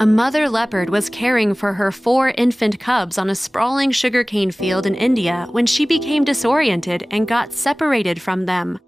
A mother leopard was caring for her four infant cubs on a sprawling sugarcane field in India when she became disoriented and got separated from them.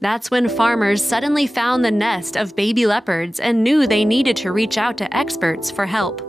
That's when farmers suddenly found the nest of baby leopards and knew they needed to reach out to experts for help.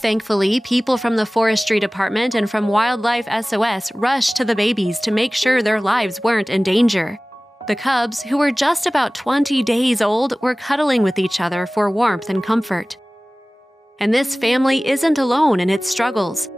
Thankfully, people from the Forestry Department and from Wildlife SOS rushed to the babies to make sure their lives weren't in danger. The cubs, who were just about 20 days old, were cuddling with each other for warmth and comfort. And this family isn't alone in its struggles.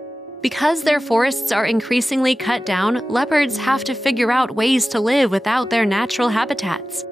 Because their forests are increasingly cut down, leopards have to figure out ways to live without their natural habitats.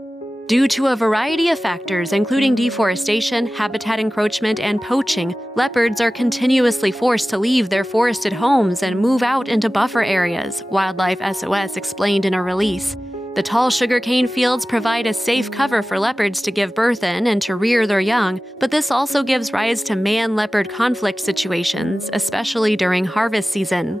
Due to a variety of factors, including deforestation, habitat encroachment, and poaching, leopards are continuously forced to leave their forested homes and move out into buffer areas, Wildlife SOS explained in a release. The tall sugarcane fields provide a safe cover for leopards to give birth in and to rear their young, but this also gives rise to man leopard conflict situations, especially during harvest season.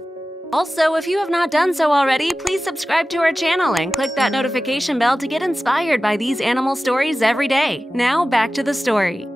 Also, if you have not done so already, please subscribe to our channel and click that notification bell to get inspired by these animal stories every day. Now, back to the story.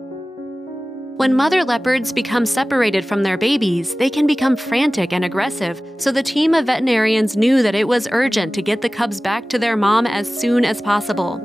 When mother leopards become separated from their babies, they can become frantic and aggressive, so the team of veterinarians knew that it was urgent to get the cubs back to their mom as soon as possible.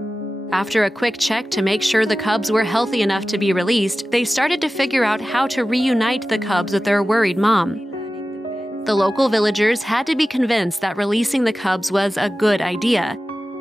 After a quick check to make sure the cubs were healthy enough to be released, they started to figure out how to reunite the cubs with their worried mom. The local villagers had to be convinced that releasing the cubs was a good idea.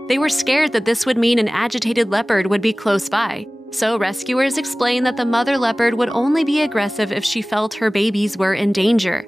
They were scared that this would mean an agitated leopard would be close by, so rescuers explained that the mother leopard would only be aggressive if she felt her babies were in danger.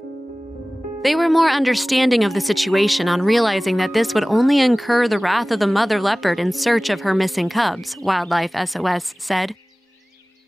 They were more understanding of the situation on realizing that this would only incur the wrath of the mother leopard in search of her missing cubs, Wildlife SOS said.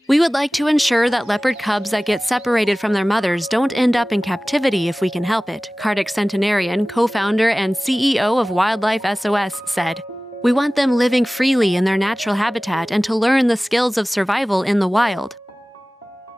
We would like to ensure that leopard cubs that get separated from their mothers don't end up in captivity if we can help it, Kartick Satyanarayan, co founder and CEO of Wildlife SOS, said. We want them living freely in their natural habitat and to learn the skills of survival in the wild.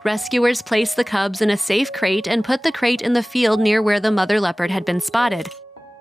Rescuers placed the cubs in a safe crate and put the crate in the field near where the mother leopard had been spotted.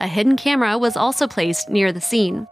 A hidden camera was also placed near the scene.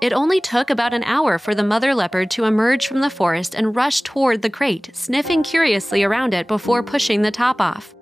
It only took about an hour for the mother leopard to emerge from the forest and rush toward the crate, sniffing curiously around it before pushing the top off.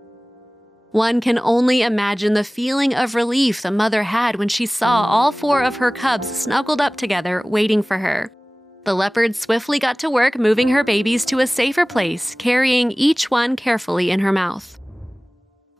One can only imagine the feeling of relief the mother had when she saw all four of her cubs snuggled up together, waiting for her. The leopard swiftly got to work moving her babies to a safer place, carrying each one carefully in her mouth.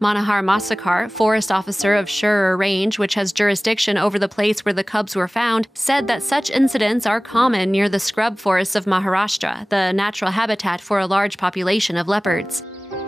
Manohar Mhaskar, forest officer of Shirur Range, which has jurisdiction over the place where the cubs were found, said that such incidents are common near the scrub forests of Maharashtra, the natural habitat for a large population of leopards.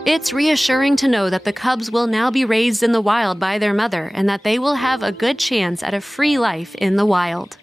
It's reassuring to know that the cubs will now be raised in the wild by their mother and that they will have a good chance at a free life in the wild.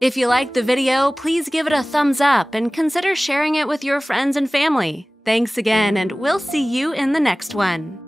If you liked the video, please give it a thumbs up and consider sharing it with your friends and family. Thanks again, and we'll see you in the next one.